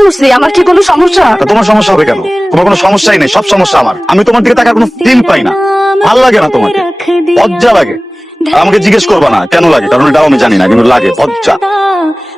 করছি? আমার কি কোনো সমস্যা? তা তোমার সমস্যা হবে কেন? তোমার কোনো সমস্যাই নেই সব সমস্যা আমার। আমি তোমার দিকে তাকার কোনো ফিল পাই না। ভালো লাগে না তোমাকে। লজ্জা লাগে। আর আমাকে জিজ্ঞেস করবা না কেন লাগে? কারণ এটাও আমি জানি না কিন্তু লাগে লজ্জা।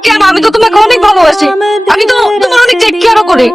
কেন? আমি তো তোমাকে অনেক ভালোবাসি। আমি তো তোমার অনেক টেক কেয়ারও করি।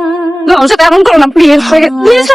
আমার সাথে এমন করো না প্লিজ প্লিজ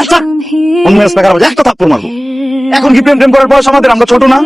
আচ্ছা অন্য রাস্তা খারাপ? একটা থাপ্পড় মারবো এখন কি প্রেম প্রেম করার বয়স আমাদের? আমরা ছোট না?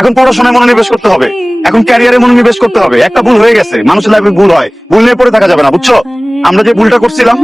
এখন পড়াশোনায় মনোনিবেশ করতে হবে। এখন ক্যারিয়ারে মনোনিবেশ করতে হবে। একটা ভুল হয়ে গেছে মানুষের লাইফে ভুল হয়। ভুল নিয়ে পড়ে থাকা যাবে না বুঝছ? আমরা যে ভুলটা করছিলাম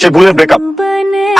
সেই ভুলের ব্রেকআপ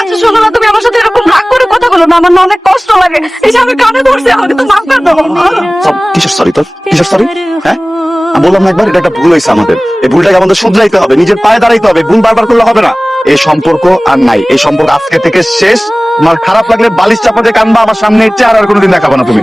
আচ্ছা শোনো না তুমি আমার সাথে এরকম রাগ করে কথা বলো না আমার না অনেক কষ্ট লাগে। এই যে আমি কানে ধরছি আমাকে তো মাফ করে দাও। কিসের সরি তোর? কিসের সরি হ্যাঁ? বললাম না একবার এটা একটা ভুল হয়েছে আমাদের। এই ভুলটাকে আমাদের শুধরাইতে হবে নিজের পায়ে দাঁড়াইতে হবে। ভুল বারবার করলে হবে না। এই সম্পর্ক আর নাই। এই সম্পর্ক আজকে থেকে শেষ। আমার খারাপ লাগলে বালিশ চাপা দিয়ে কানবা আমার সামনে চেয়ার আর কোনোদিন দেখাবো না তুমি।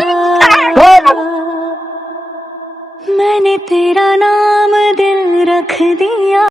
मैंने तेरा नाम दिल रख दिया।